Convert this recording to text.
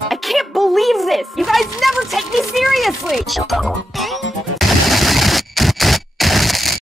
I can't believe this! You guys never take me seriously!